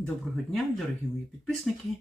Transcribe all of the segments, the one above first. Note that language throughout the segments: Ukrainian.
Доброго дня, дорогі мої підписники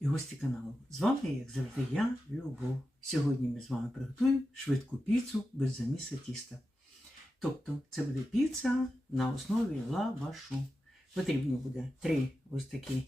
і гості каналу. З вами, як завжди, я, Любов. Сьогодні ми з вами приготуємо швидку піцу без заміса тіста. Тобто, це буде піца на основі лавашу. Потрібно буде три ось такі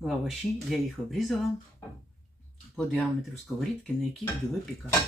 лаваші. Я їх обрізала по діаметру сковорідки, на якій буду випікати.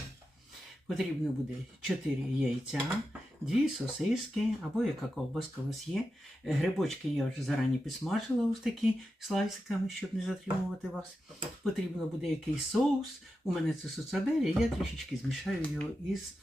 Потрібно буде 4 яйця, 2 сосиски або яка ковбаска у вас є. Грибочки я вже зарані підсмажила ось такі слайсиками, щоб не затримувати вас. Потрібно буде якийсь соус. У мене це суцабелі, я трішечки змішаю його із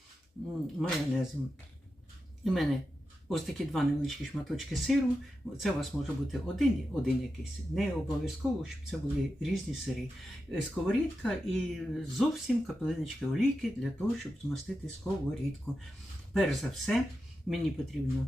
майонезом. У мене ось такі два невеличкі шматочки сиру. Це у вас може бути один, один якийсь. Не обов'язково, щоб це були різні сири. Е, Сковорідка і зовсім капелиночки олійки для того, щоб змастити сковорідку. Перш за все, мені потрібно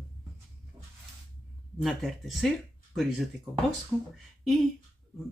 натерти сир, порізати ковбаску і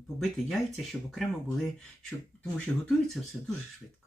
побити яйця, щоб окремо були, щоб, тому що готується все дуже швидко.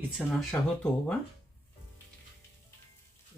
Піца наша готова.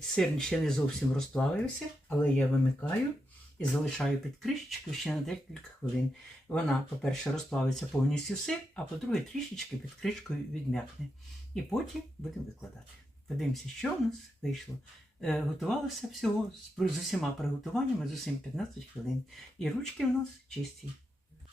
Сир ще не зовсім розплавився, але я вимикаю і залишаю під кришечкою ще на декілька хвилин. Вона, по-перше, розплавиться повністю сир, а по-друге, трішечки під кришкою відм'якне. І потім будемо викладати. Подивимося, що в нас вийшло. Е, готувалося всього з, усіма приготуваннями з усім 15 хвилин. І ручки в нас чисті.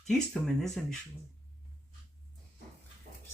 Тісто ми не замішували.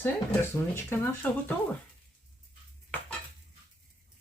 Все, красунечка наша готова.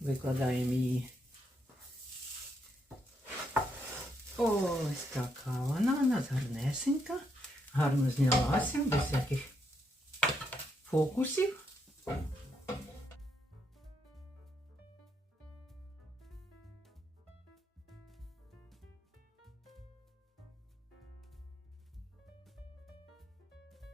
Викладаємо її. Ось така вона у нас гарнесенька, гарно знялася, без всяких фокусів.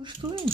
Куштуємо.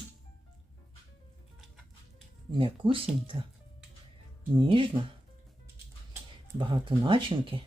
м'якусінька, ніжна, багато начинки.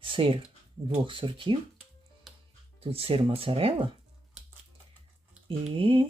Сир двох сортів. Тут сир моцарелла і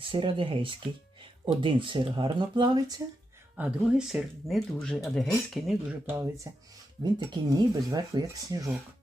сир адегейський. Один сир гарно плавиться, а другий сир не дуже. Адегейський не дуже плавиться. Він такий ніби зверху, як сніжок.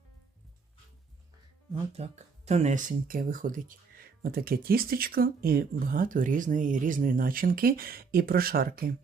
Отак. Тонесеньке виходить. Отаке тістечко і багато різної різної начинки і прошарки.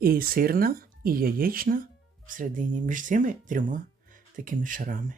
І сирна, і яєчна всередині між цими трьома такими шарами.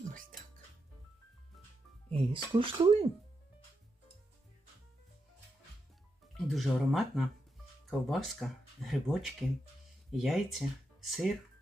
Ось так. І скуштуємо. Дуже ароматна ковбаска, грибочки, яйця, сир.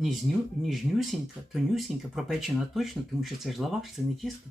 Ніжню, ніжнюсінька, тонюсінька, пропечена точно, тому що це ж лаваш, це не тісто.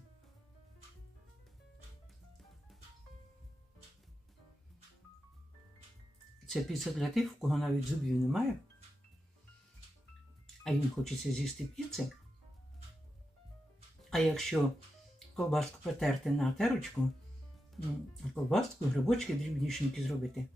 Це піца для тих, в кого навіть зубів немає. А їм хочеться з'їсти піци. А якщо ковбаску потерти на терочку, м, ковбаску, грибочки дрібнішенькі зробити,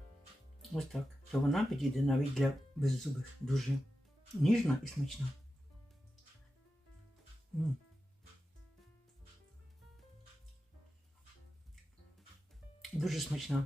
ось так, то вона підійде навіть для беззубих. Дуже ніжна і смачна. М. Дуже смачна.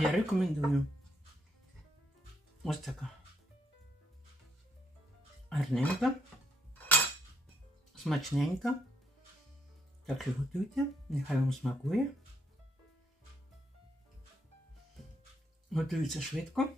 Я рекомендую. Ось така. Гарненька, смачненька. Так що готуйте, нехай вам смакує. Готується швидко,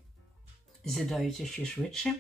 з'їдається ще швидше.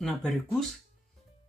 На перекус,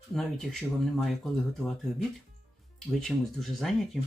навіть якщо вам немає коли готувати обід, ви чимось дуже зайняті.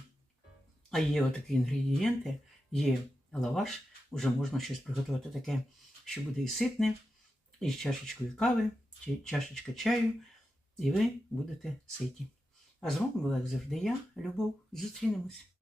А є отакі інгредієнти, є лаваш, вже можна щось приготувати таке, що буде і ситне, і з чашечкою кави, чи чашечка чаю, і ви будете ситі. А з вами була, як завжди, я, Любов. Зустрінемось.